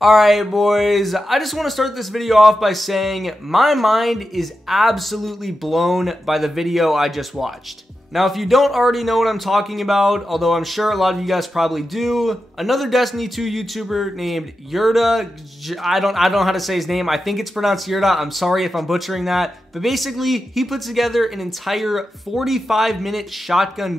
Alright boys, I just want to start this video off by saying my mind is absolutely blown by the video I just watched. Now if you don't already know what I'm talking about, although I'm sure a lot of you guys probably do, another Destiny 2 YouTuber named Yurda, I don't, I don't know how to say his name, I think it's pronounced Yurda, I'm sorry if I'm butchering that, but basically he put together an entire 45 minute shotgun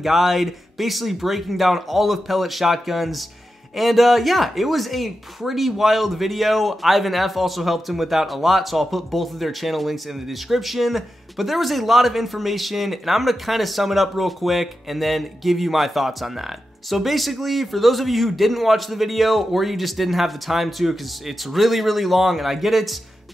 guide, basically breaking down all of pellet shotguns and uh, yeah, it was a pretty wild video. Ivan F also helped him with that a lot, so I'll put both of their channel links in the description. But there was a lot of information, and I'm gonna kind of sum it up real quick and then give you my thoughts on that. So basically, for those of you who didn't watch the video or you just didn't have the time to because it's really, really long and I get it,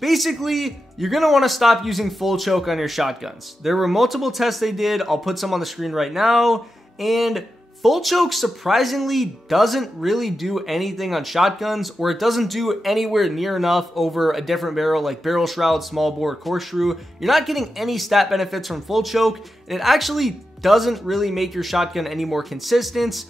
basically, you're gonna wanna stop using full choke on your shotguns. There were multiple tests they did, I'll put some on the screen right now, and Full choke surprisingly doesn't really do anything on shotguns, or it doesn't do anywhere near enough over a different barrel like barrel shroud, small bore, corkscrew. You're not getting any stat benefits from full choke, and it actually doesn't really make your shotgun any more consistent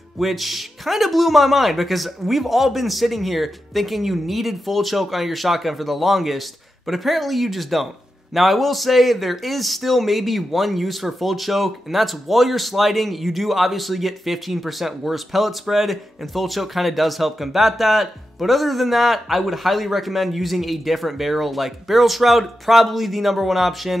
which kind of blew my mind because we've all been sitting here thinking you needed full choke on your shotgun for the longest, but apparently you just don't. Now, I will say there is still maybe one use for full choke, and that's while you're sliding, you do obviously get 15% worse pellet spread, and full choke kind of does help combat that. But other than that, I would highly recommend using a different barrel like Barrel Shroud, probably the number one option,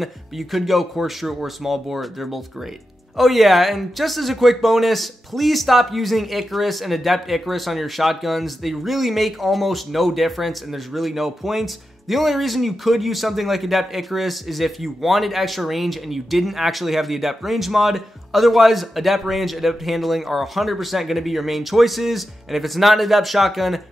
but you could go Corkscrew or Small Bore, they're both great. Oh yeah, and just as a quick bonus, please stop using Icarus and Adept Icarus on your shotguns. They really make almost no difference and there's really no point. The only reason you could use something like Adept Icarus is if you wanted extra range and you didn't actually have the Adept range mod. Otherwise, Adept range, Adept handling are 100% going to be your main choices. And if it's not an Adept shotgun,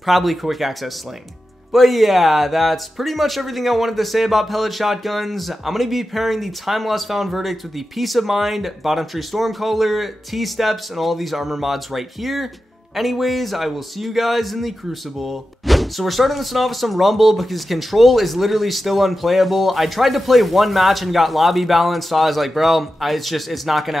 probably quick access sling. But yeah, that's pretty much everything I wanted to say about pellet shotguns. I'm going to be pairing the Timelost Found Verdict with the Peace of Mind, Bottom Tree Stormcaller, T-Steps, and all these armor mods right here. Anyways, I will see you guys in the Crucible. So we're starting this one off with some Rumble because Control is literally still unplayable. I tried to play one match and got lobby balance, so I was like, bro, I, it's just, it's not going to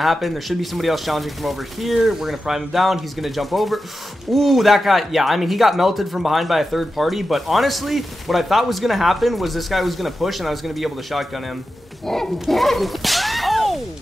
happen. There should be somebody else challenging from over here. We're going to prime him down. He's going to jump over. Ooh, that guy, yeah, I mean, he got melted from behind by a third party, but honestly, what I thought was going to happen was this guy was going to push and I was going to be able to shotgun him. Oh!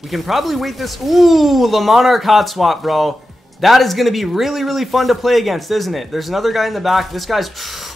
We can probably wait this. Ooh, the Monarch hot swap, bro. That is going to be really, really fun to play against, isn't it? There's another guy in the back. This guy's...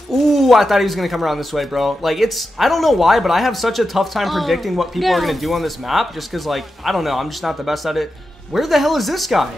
Ooh, I thought he was going to come around this way, bro. Like, it's... I don't know why, but I have such a tough time oh, predicting what people no. are going to do on this map. Just because, like, I don't know. I'm just not the best at it. Where the hell is this guy?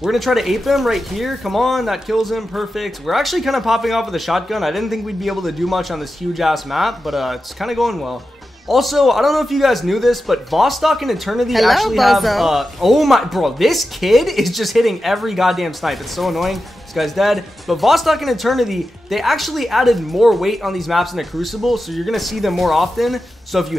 We're going to try to ape him right here. Come on, that kills him. Perfect. We're actually kind of popping off with a shotgun. I didn't think we'd be able to do much on this huge-ass map, but uh, it's kind of going well. Also, I don't know if you guys knew this, but Vostok and Eternity Hello, actually have, uh, oh my, bro, this kid is just hitting every goddamn snipe. It's so annoying. This guy's dead. But Vostok and Eternity, they actually added more weight on these maps in the Crucible, so you're going to see them more often. So if you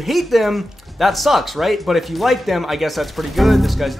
hate them, that sucks, right? But if you like them, I guess that's pretty good. This guy's,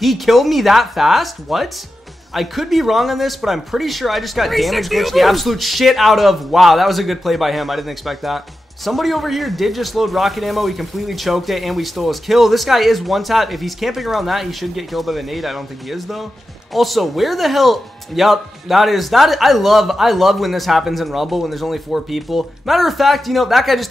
he killed me that fast? What? I could be wrong on this, but I'm pretty sure I just got damage glitched the absolute shit out of. Wow, that was a good play by him. I didn't expect that. Somebody over here did just load rocket ammo. He completely choked it, and we stole his kill. This guy is one tap. If he's camping around that, he should get killed by the nade. I don't think he is, though. Also, where the hell... Yep, that is... that. Is, I love I love when this happens in Rumble, when there's only four people. Matter of fact, you know, that guy just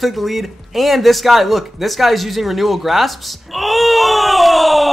took the lead. And this guy, look, this guy is using renewal grasps. Oh!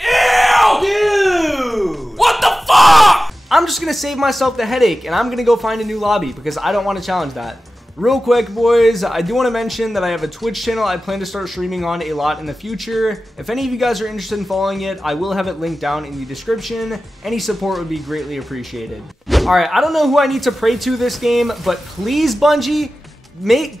Ew! Dude! What the fuck? I'm just going to save myself the headache, and I'm going to go find a new lobby, because I don't want to challenge that. Real quick, boys, I do want to mention that I have a Twitch channel I plan to start streaming on a lot in the future. If any of you guys are interested in following it, I will have it linked down in the description. Any support would be greatly appreciated. Alright, I don't know who I need to pray to this game, but please, Bungie, make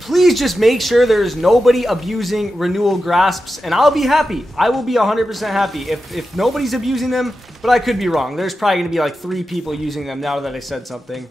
please just make sure there's nobody abusing renewal grasps and I'll be happy. I will be 100% happy if, if nobody's abusing them, but I could be wrong. There's probably going to be like three people using them now that I said something.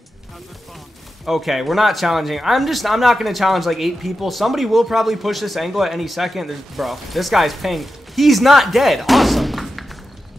Okay, we're not challenging. I'm just, I'm not going to challenge like eight people. Somebody will probably push this angle at any second. There's, bro, this guy's ping. He's not dead. Awesome.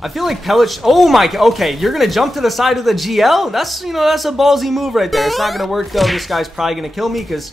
I feel like Pellet, oh my, okay, you're going to jump to the side of the GL? That's, you know, that's a ballsy move right there. It's not going to work though. This guy's probably going to kill me because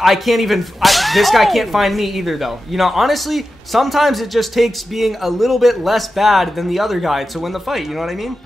I, can't even, I, this guy can't find me either though. You know, honestly, sometimes it just takes being a little bit less bad than the other guy to win the fight. You know what I mean?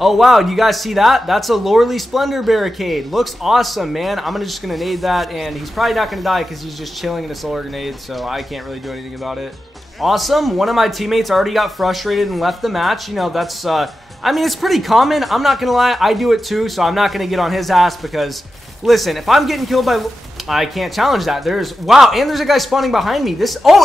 Oh, wow. You guys see that? That's a Loreley Splendor barricade. Looks awesome, man. I'm gonna just going to nade that, and he's probably not going to die because he's just chilling in a solar grenade, so I can't really do anything about it. Awesome. One of my teammates already got frustrated and left the match. You know, that's, uh, I mean, it's pretty common. I'm not going to lie. I do it too, so I'm not going to get on his ass because, listen, if I'm getting killed by... I can't challenge that. There's, wow, and there's a guy spawning behind me. This, oh,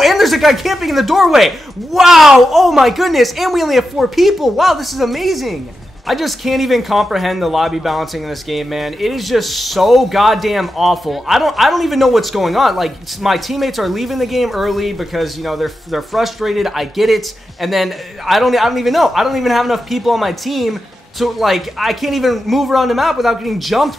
and there's a guy camping in the doorway. Wow, oh my goodness, and we only have four people. Wow, this is amazing. I just can't even comprehend the lobby balancing in this game, man. It is just so goddamn awful. I don't I don't even know what's going on. Like my teammates are leaving the game early because, you know, they're they're frustrated. I get it. And then uh, I don't I don't even know. I don't even have enough people on my team to like I can't even move around the map without getting jumped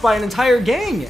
by an entire gang.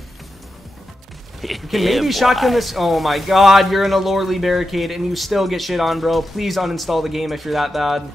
You can maybe shotgun this. Oh my god, you're in a Loreley barricade and you still get shit on, bro. Please uninstall the game if you're that bad.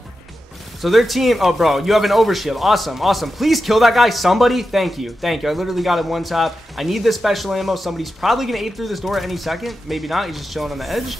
So their team, oh bro, you have an overshield. Awesome, awesome. Please kill that guy, somebody. Thank you, thank you. I literally got him one tap. I need this special ammo. Somebody's probably gonna aid through this door any second. Maybe not, he's just chilling on the edge.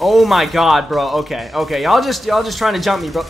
Oh my god, bro. Okay, okay. Y'all just y'all just trying to jump me, bro.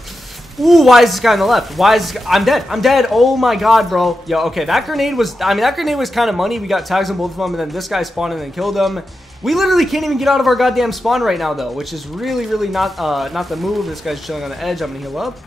Ooh, why is this guy on the left? Why is this I'm dead. I'm dead. Oh my god, bro. Yo, okay, that grenade was I mean that grenade was kind of money. We got tags on both of them, and then this guy spawned and then killed them. We literally can't even get out of our goddamn spawn right now though, which is really, really not uh not the move. This guy's chilling on the edge. I'm gonna heal up.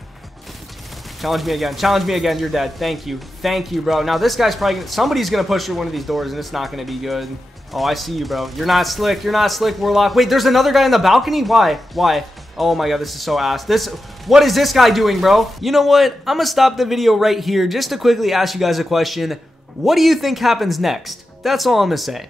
Challenge me again. Challenge me again. You're dead. Thank you. Thank you, bro. Now, this guy's probably... Gonna, somebody's going to push through one of these doors, and it's not going to be good. Oh, I see you, bro. You're not slick. You're not slick, Warlock. Wait, there's another guy on the balcony? Why? Why? Oh my god, this is so ass. This... What is this guy doing, bro? You know what? I'm going to stop the video right here just to quickly ask you guys a question. What do you think happens next? That's all I'm going to say.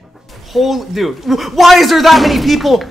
Holy... Dude. Why is there that many people?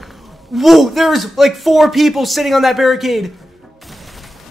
Whoa, there's like four people sitting on that barricade.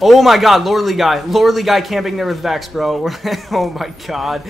Oh my god, Loreley guy. Loreley guy camping there with Vex, bro. oh my god.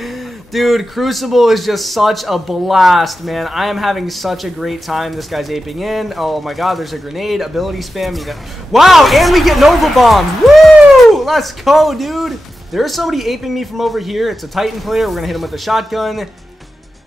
Dude, Crucible is just such a blast, man. I am having such a great time. This guy's aping in. Oh my god, there's a grenade. Ability spam. You know. Wow, and we get Nova Bomb. Woo! Let's go, dude. There's somebody aping me from over here. It's a Titan player. We're going to hit him with a shotgun.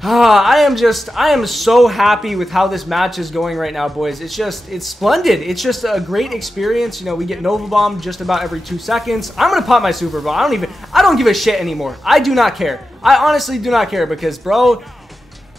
Ah, I am just, I am so happy with how this match is going right now, boys. It's just, it's splendid. It's just a great experience. You know, we get Nova Bomb just about every two seconds. I'm going to pop my Super Bowl. I don't even, I don't give a shit anymore. I do not care. I honestly do not care because, bro,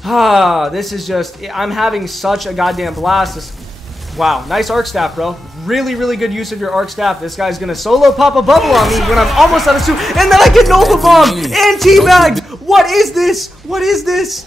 ah, this is just, I'm having such a goddamn blast. This, wow, nice arc staff, bro. Really, really good use of your arc staff. This guy's going to solo pop a bubble on me when I'm almost out of suit. And then I get Nova Bomb and teabagged. What is this? What is this?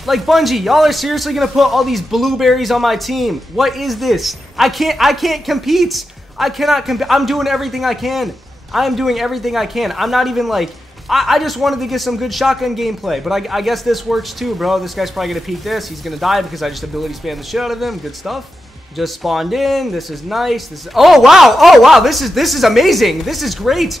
Like Bungie, y'all are seriously gonna put all these blueberries on my team. What is this? I can't I can't compete. I cannot compete. I'm doing everything I can. I am doing everything I can. I'm not even like I, I just wanted to get some good shotgun gameplay, but I, I guess this works too, bro. This guy's probably gonna peek this. He's gonna die because I just ability spam the shit out of him. Good stuff. Just spawned in. This is nice. This is Oh wow! Oh wow! This is this is amazing. This is great.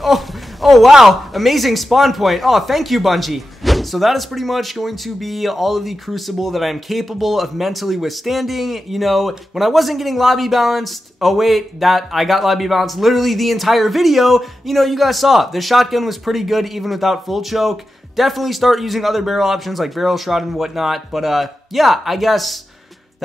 Oh Oh, wow. Amazing spawn point. Oh, thank you, Bungie. So that is pretty much going to be all of the Crucible that I'm capable of mentally withstanding. You know, when I wasn't getting lobby balanced, oh wait, that I got lobby balanced literally the entire video. You know, you guys saw it. the shotgun was pretty good even without full choke. Definitely start using other barrel options like barrel shroud and whatnot. But uh, yeah, I guess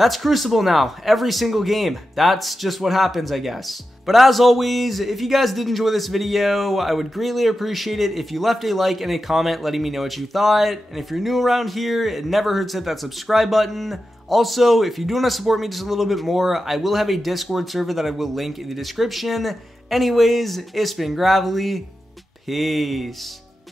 that's Crucible now. Every single game. That's just what happens, I guess. But as always, if you guys did enjoy this video, I would greatly appreciate it if you left a like and a comment letting me know what you thought. And if you're new around here, it never hurts to hit that subscribe button. Also, if you do want to support me just a little bit more, I will have a Discord server that I will link in the description. Anyways, it's been Gravlyy. Peace.